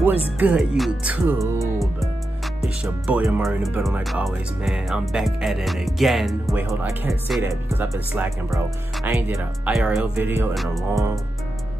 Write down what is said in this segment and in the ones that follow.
What's good, YouTube? It's your boy Amari in the building, like always, man. I'm back at it again. Wait, hold on. I can't say that because I've been slacking, bro. I ain't did an IRL video in a long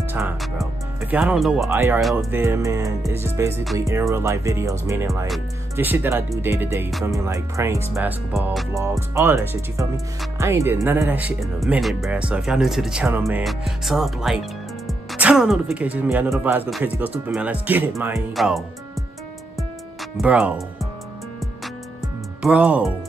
time, bro. If y'all don't know what IRL video, man, it's just basically in real life videos, meaning like just shit that I do day to day, you feel me? Like pranks, basketball, vlogs, all of that shit, you feel me? I ain't did none of that shit in a minute, bruh. So if y'all new to the channel, man, sub, like, turn on notifications, man. I know the vibes go crazy, go stupid, man. Let's get it, man. Bro. Bro. Bro.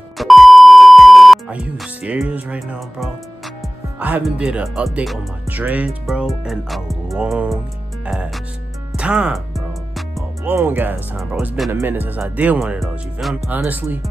Are you serious right now, bro? I haven't did an update on my dreads, bro, in a long ass time, bro. A long ass time, bro. It's been a minute since I did one of those, you feel me? Honestly,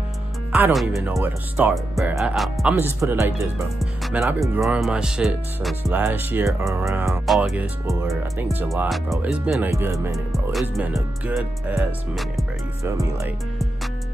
I don't even know where to start, bro. I, I, I'm gonna just put it like this, bro. Man, I've been growing my shit since last year around August or I think July, bro. It's been a good minute, bro. It's been a good ass minute, bro. You feel me? Like,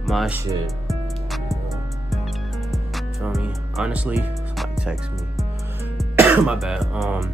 my shit. Feel me? Honestly, somebody text me. my bad. Um,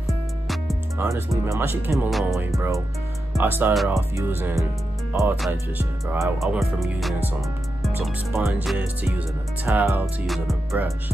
honestly, man, my shit came a long way, bro. I started off using all types of shit, bro. I, I went from using some some sponges to using a towel to using a brush.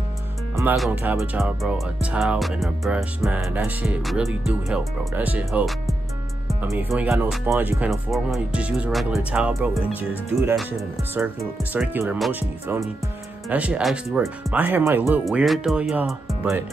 I'm not gonna cap with y'all, bro. A towel and a brush, man, that shit really do help, bro. That shit help. I mean, if you ain't got no sponge, you can't afford one, you just use a regular towel, bro, and just do that shit in a circular, circular motion, you feel me? That shit actually work. My hair might look weird though, y'all, but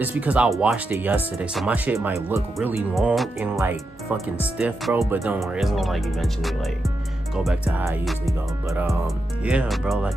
it's because I washed it yesterday, so my shit might look really long and like fucking stiff, bro, but don't worry, it's gonna like eventually like go back to how I usually go. But um, yeah, bro, like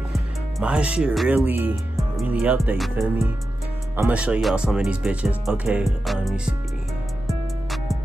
my shit really, really up there. You feel me? I'm gonna show y'all some of these bitches. Okay, uh, let me see.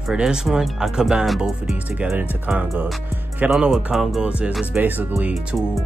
For this one, I combined both of these together into Congos. If y'all don't know what Congos is, it's basically two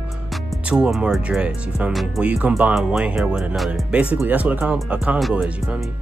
two or more dreads. You feel me? When you combine one hair with another, basically that's what a, con a Congo is. You feel me?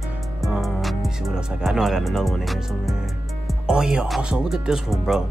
Um, let me see what else I got. I know I got another one in here somewhere. Oh yeah. Also, look at this one, bro.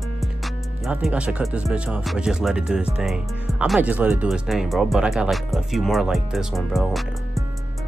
Y'all think I should cut this bitch off or just let it do its thing? I might just let it do its thing, bro. But I got like a few more like this one, bro.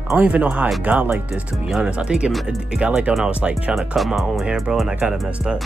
I don't even know how it got like this, to be honest. I think it, it got like that when I was like trying to cut my own hair, bro, and I kind of messed up.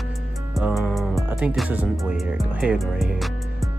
Um, I think this isn't. Wait, here, go here, right here.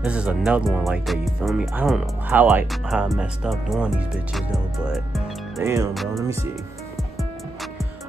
This is another one like that. You feel me? I don't know how I how I messed up doing these bitches though, but damn, bro. Let me see.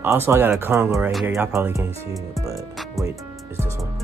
Also, I got a Congo right here. Y'all probably can't see it, but wait, it's this one.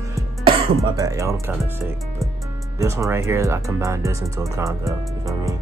My bad, y'all. I'm kind of sick, but this one right here, I combined this into a Congo. You feel me?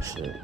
Shit.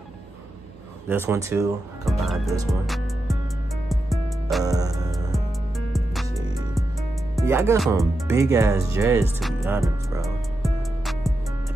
This one too. Combined this one. Uh, see. Yeah, I got some big ass dreads to be honest, bro.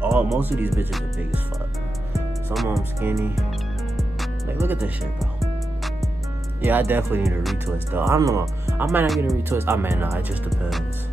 All most of these bitches are big as fuck. Some of them skinny. Like, look at this shit, bro. Yeah, I definitely need a retwist though. I don't know. I might not get a retwist. I might not. It just depends.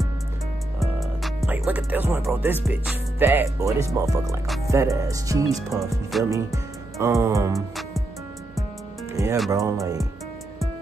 Like, look at this one, bro. This bitch fat, boy. This motherfucker like a fat ass cheese puff. You feel me? Um, yeah, bro. Like,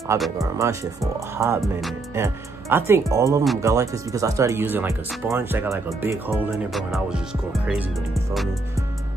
I've been growing my shit for a hot minute, and I think all of them got like this because I started using like a sponge that got like a big hole in it, bro, and I was just going crazy with it. You feel me?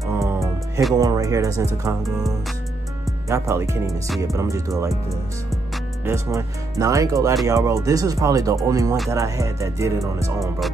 Um, here go one right here that's into Congos. Y'all probably can't even see it, but I'm just do it like this. This one. Now I ain't gonna lie to y'all, bro. This is probably the only one that I had that did it on its own, bro.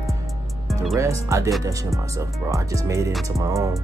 The rest, I did that shit myself, bro. I just made it into my own.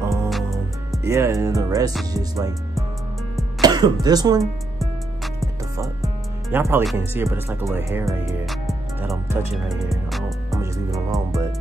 Um, yeah, and then the rest is just like this one. What the fuck? Y'all probably can't see it, but it's like a little hair right here that I'm touching right here. I'm gonna just leave it alone, but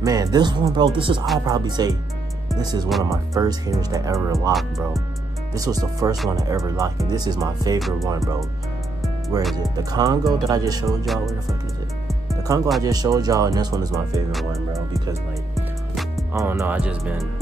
man, this one, bro. This is I'll probably say this is one of my first hairs that ever locked, bro. This was the first one I ever locked, and this is my favorite one, bro. Where is it? The Congo that I just showed y'all. Where the fuck is it? The Congo I just showed y'all, and this one is my favorite one, bro. Because like, I don't know, I just been,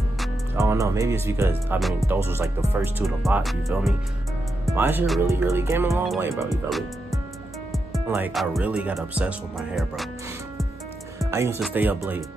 I don't know. Maybe it's because I mean those was like the first two to lock. You feel me? My shit really, really came a long way, bro. You feel me? Like I really got obsessed with my hair, bro. I used to stay up late.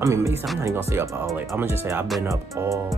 I mean, basically, I'm not even gonna stay up all late. I'm gonna just say I've been up all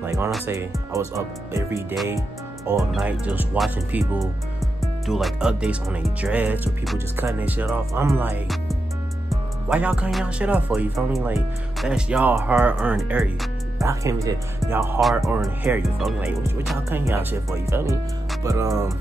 like when I say I was up every day, all night, just watching people do like updates on their dreads or people just cutting their shit off. I'm like, why y'all cutting y'all shit off for? You feel me? Like that's y'all hard earned area. I can't even say y'all hard earned hair. You feel me? Like what, what y'all cutting y'all shit for? You feel me? But um,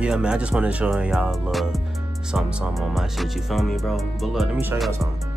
yeah, man. I just want to show y'all love something, something on my shit. You feel me, bro? But look, let me show y'all something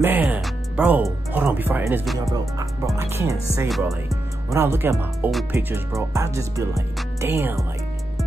man, bro, hold on, before I end this video, bro, I, bro, I can't say, bro, like, when I look at my old pictures, bro, I just be like, damn, like,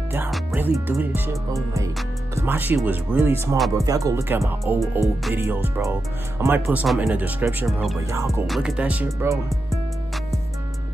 did I really do this shit, bro? Like, cause my shit was really small, bro. If y'all go look at my old, old videos, bro, I might put some in the description, bro, but y'all go look at that shit, bro.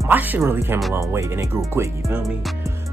My shit really came a long way and it grew quick, you feel me?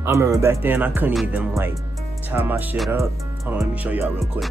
I remember back then, I couldn't even, like, tie my shit up. Hold on, let me show y'all real quick.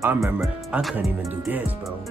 I remember I couldn't even do this, bro.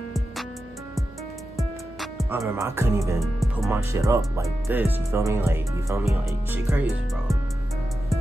I remember I couldn't even put my shit up like this. You feel me? Like you feel me? Like shit crazy, bro.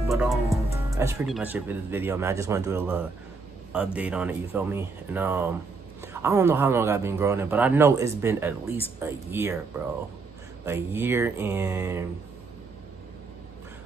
But um, that's pretty much it for this video, man. I just want to do a little update on it. You feel me? And um, I don't know how long I've been growing it, but I know it's been at least a year, bro. A year and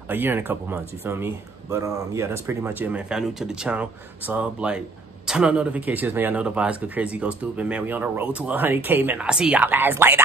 a year and a couple months. You feel me? But um, yeah, that's pretty much it, man. If you're new to the channel, sub, like Turn on notifications, man. I know the vibes go crazy, go stupid, man. We on the road to 100K, man. I'll see y'all guys later.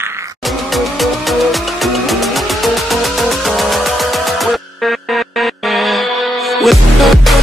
with